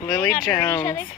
Lily not hurt each Jones.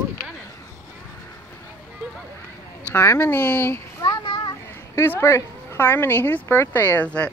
Ooh, he's running. Harmony. Grandma, Whose bir- Harmony, whose birthday is it?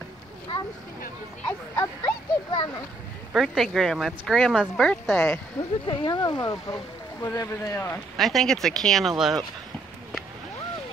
um, it's a birthday, Grandma. Birthday grandma. It's grandma's birthday. Look at the antelope or whatever they are. I think it's a cantaloupe.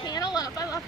Cantaloupe. I love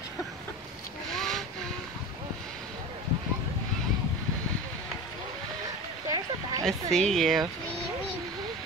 There's a bag. I see you.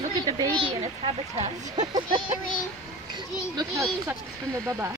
Look at the baby in its habitat. Look how it sucks from the baba.